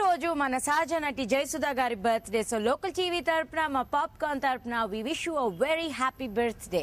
రోజు మన సహజ నటి జయసుధ గారి బర్త్డే. సో లోకల్ టీవీ తరపున మా పాప్కార్న్ తరపున we wish you a very happy birthday